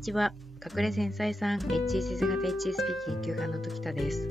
にちは。隠れ繊細さん、HSS 型 HSP 研究家の時田です。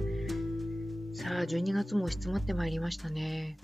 さあ、12月も押し詰まってまいりましたね。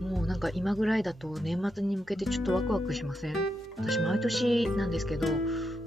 もうなんか今ぐらいだと年末に向けてちょっとワクワクしません？私毎年なんですけど、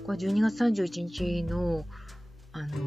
これ12月31日の、あのー、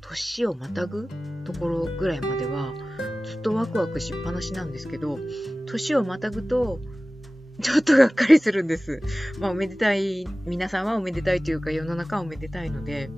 年をまたぐところぐらいまでは、ずっとワクワクしっぱなしなんですけど、年をまたぐと、ちょっとがっかりするんです。まあ、おめでたい、皆さんはおめでたいというか、世の中はおめでたいので、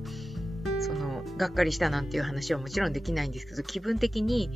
その、がっかりしたなんていう話はもちろんできないんですけど、気分的に、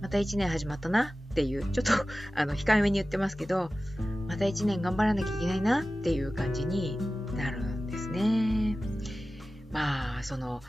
また一年始まったなっていう、ちょっと、あの、控えめに言ってますけど、また一年頑張らなきゃいけないなっていう感じになるんですね。まあ、その、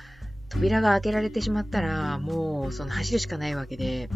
扉が開けられてしまったら、もう、その走るしかないわけで、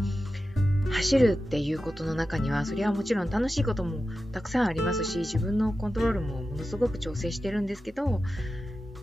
走るっていうことの中には、それはもちろん楽しいこともたくさんありますし、自分のコントロールもものすごく調整してるんですけど、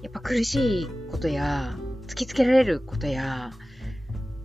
やっぱ苦しいことや、突きつけられることや、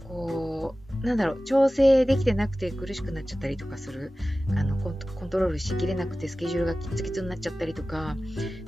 こう、なんだろう、調整できてなくて苦しくなっちゃったりとかする、あのコントロールしきれなくてスケジュールがキツキツになっちゃったりとか、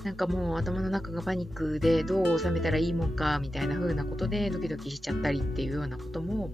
なんかもう頭の中がパニックでどう収めたらいいもんか、みたいな風なことでドキドキしちゃったりっていうようなことも、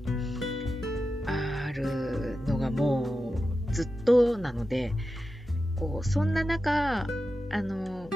るのがもうずっとなので、こう、そんな中、あの、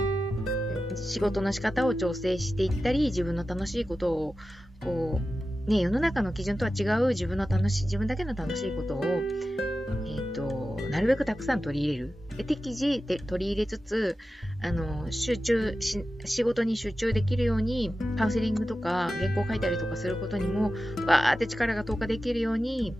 仕事の仕方を調整していったり、自分の楽しいことを、こう、ね、世の中の基準とは違う自分の楽しい、自分だけの楽しいことを、えっ、ー、と、なるべくたくさん取り入れる。で適時で取り入れつつ、あの、集中し、仕事に集中できるように、カウンセリングとか原稿書いたりとかすることにも、わーって力が投下できるように、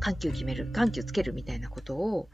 緩急決める、緩急つけるみたいなことを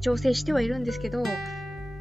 調整してはいるんですけど、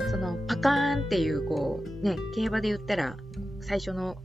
そのパカーンっていう、こう、ね、競馬で言ったら、最初の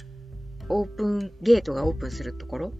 オープン、ゲートがオープンするところ、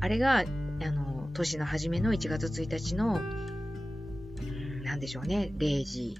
あれが、あの、年の初めの1月1日の、なんでしょうね、0時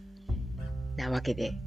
なわけで、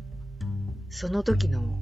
その時の、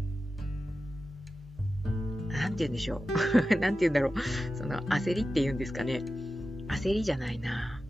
なんて言うんでしょう。なんて言うんだろう。その焦りって言うんですかね。焦りじゃないな。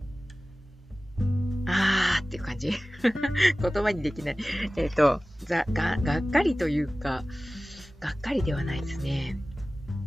あーっていう感じ。言葉にできない。えっ、ー、と、ざ、が、がっかりというか、がっかりではないですね。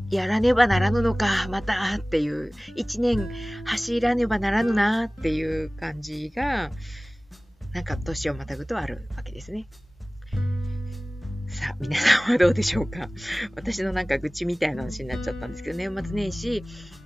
やらねばならぬのか、またっていう、一年走らねばならぬなっていう感じが、なんか年をまたぐとあるわけですね。さ、皆さんはどうでしょうか？私のなんか愚痴みたいな話になっちゃったんですけど、年末年始、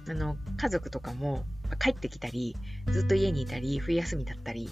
あの、家族とかも帰ってきたり、ずっと家にいたり、冬休みだったり、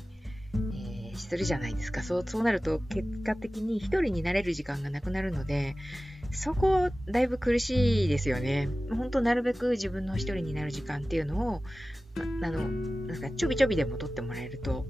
えー、するじゃないですか。そう、そうなると結果的に一人になれる時間がなくなるので、そこ、だいぶ苦しいですよね。本当なるべく自分の一人になる時間っていうのを、あの、なんかちょびちょびでも取ってもらえると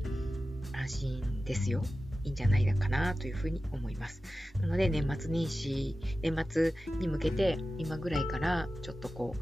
安心ですよ。いいんじゃないかなというふうに思います。なので年末年始、年末に向けて今ぐらいからちょっとこ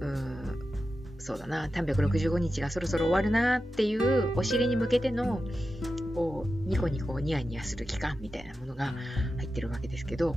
う、うーん、そうだな、365日がそろそろ終わるなっていうお尻に向けての、こう、ニコニコニヤニヤする期間みたいなものが入ってるわけですけど、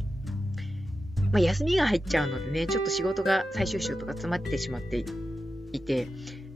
まあ、休みが入っちゃうのでね、ちょっと仕事が最終週とか詰まってしまっていて、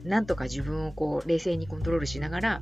なんとか自分をこう冷静にコントロールしながら、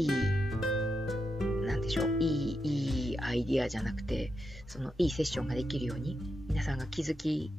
いい、なんでしょう、いい、いいアイディアじゃなくて、そのいいセッションができるように、皆さんが気づき、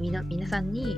みな皆さんに、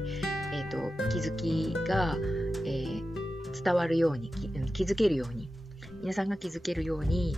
え、ー、と気づきが、えー、伝わるように気づけるように、皆さんが気づけるように、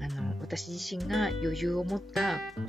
あの私自身が余裕を持った、う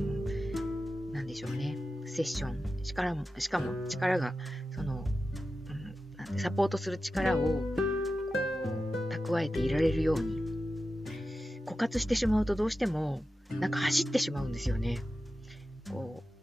ん、なんでしょうね、セッション、力も、しかも力が、その、うん、サポートする力を蓄えていられるように枯渇してしまうとどうしてもなんか走ってしまうんですよね。こう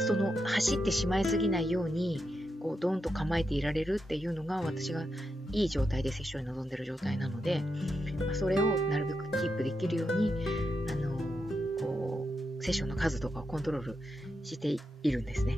その走ってしまいすぎないようにこうドンと構えていられるっていうのが私がいい状態でセッションに臨んでる状態なので、まあ、それをなるべくキープできるようにあのこうセッションの数とかをコントロールしているんですね。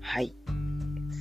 はい。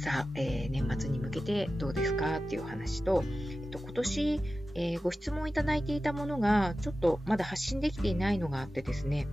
さあ、えー、年末に向けてどうですかっていう話と、えっと、今年、えー、ご質問いただいていたものが、ちょっとまだ発信できていないのがあってですね、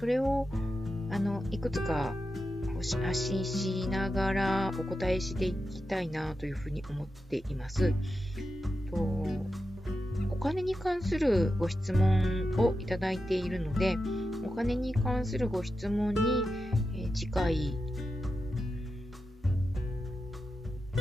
それを、あの、いくつか発信しながらお答えしていきたいなというふうに思っています。と、お金に関するご質問をいただいているので、お金に関するご質問に、えー、次回、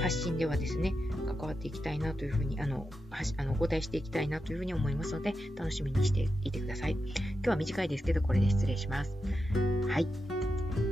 発信ではですね、関わっていきたいなというふうに、あの、あのお答えしていきたいなというふうに思いますので、楽しみにしていてください。今日は短いですけど、これで失礼します。はい。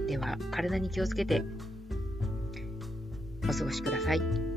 では、体に気をつけてお過ごしください。